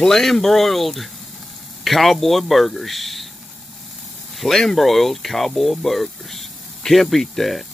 flame broiled cowboy burgers. Flame broiled cowboy burgers. Can't beat that.